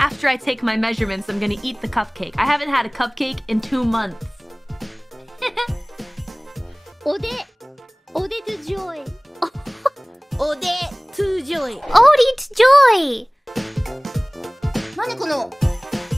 After I take my measurements, I'm gonna eat the cupcake. I haven't had a cupcake in two months. おでおでとジョイおでとジョイ Ode to joy. 何この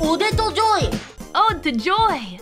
おでとジョイ Ode to Joy!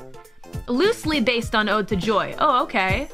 Loosely based on Ode to Joy. Oh, okay.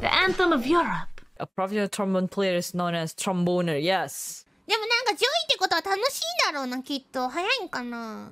The anthem of Europe. A professional trombone player is known as tromboner. Yes. でもなんかジョイ ってことは楽しいだろうなきっと早いんかな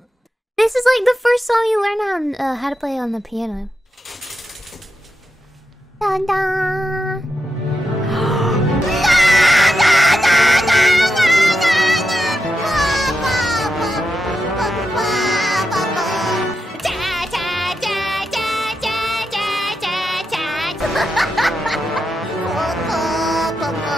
This is like the first song you learn on uh, how to play on the piano. だんだーん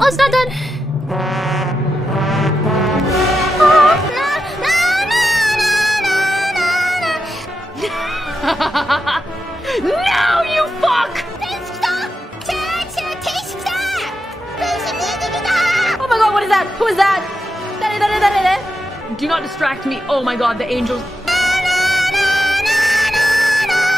Oh, it's not done. No, you fuck! Oh my god, what is that? Who is that? Do not distract me. Oh my god, the angels.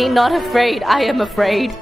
Be not afraid. I am afraid.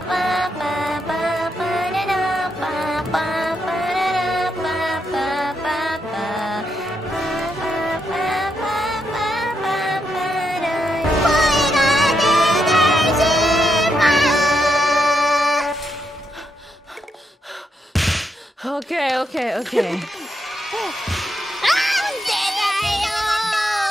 Okay, okay, okay.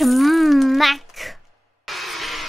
Schmack.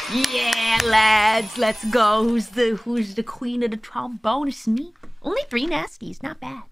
Yeah, lads, let's go. Who's the who's the queen of the trombone? It's me. Only three nasties, not bad.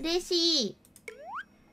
Rishi.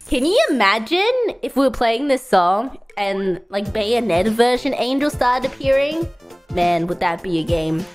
Can you imagine if we were playing this song and like Bayonetta version Angel started appearing? Man, would that be a game?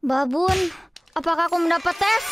Babun, apakah aku mendapat tes?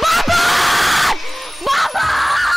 Babun! Babun!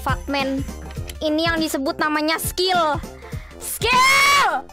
Fuck man, ini yang disebut namanya skill. Skill!